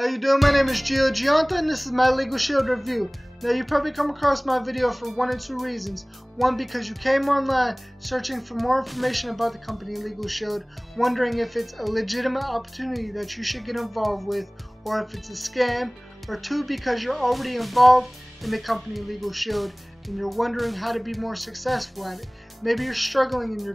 How you doing? My name is Gio Gionta and this is my Legal Shield review. Now you probably come across my video for one or two reasons. One because you came online searching for more information about the company Legal Shield, wondering if it's a legitimate opportunity that you should get involved with or if it's a scam. Or two because you're already involved in the company Legal Shield and you're wondering how to be more successful at it. Maybe you're struggling in your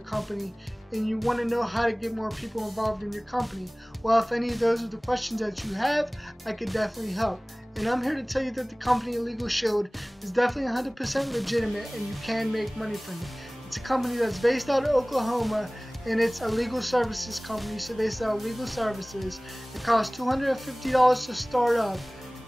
company and you want to know how to get more people involved in your company. Well, if any of those are the questions that you have, I could definitely help. And I'm here to tell you that the company Legal Shield is definitely 100% legitimate and you can make money from it. It's a company that's based out of Oklahoma and it's a legal services company, so they sell legal services. It costs $250 to start up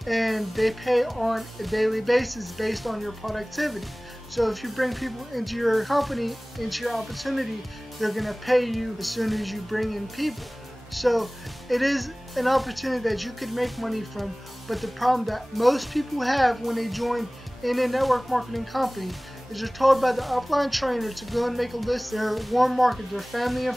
and they pay on a daily basis based on your productivity. So if you bring people into your company, into your opportunity, they're going to pay you as soon as you bring in people. So it is an opportunity that you could make money from, but the problem that most people have when they join in a network marketing company is they're told by the upline trainer to go and make a list of their warm market, their family and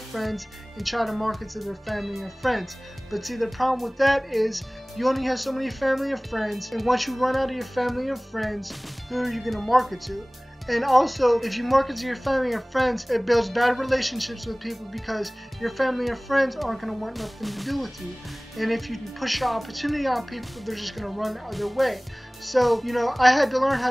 friends, and try to market to their family and friends. But see, the problem with that is you only have so many family and friends, and once you run out of your family and friends, who are you going to market to? And also, if you market to your family and friends, it builds bad relationships with people because your family and friends aren't going to want nothing to do with you. And if you push your opportunity on people, they're just going to run the other way. So, you know, I had to learn how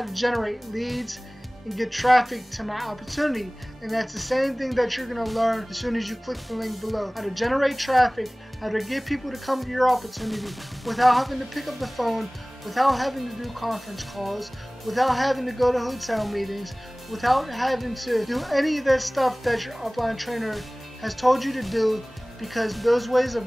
to generate leads and get traffic to my opportunity. And that's the same thing that you're to learn as soon as you click the link below. How to generate traffic, how to get people to come to your opportunity without having to pick up the phone, without having to do conference calls, without having to go to hotel meetings, without having to do any of that stuff that your upline trainer has told you to do because those ways of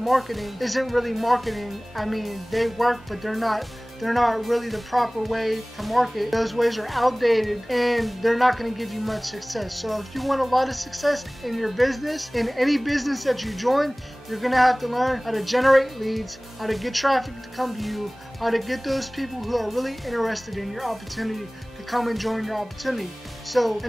marketing isn't really marketing. I mean, they work, but they're not they're not really the proper way to market. Those ways are outdated and they're not going to give you much success. So if you want a lot of success in your business, in any business that you join, you're going to have to learn how to generate leads, how to get traffic to come to you, how to get those people who are really interested in your opportunity to come and join your opportunity. So I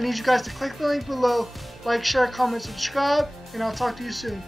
need you guys to click the link below, like, share, comment, subscribe, and I'll talk to you soon.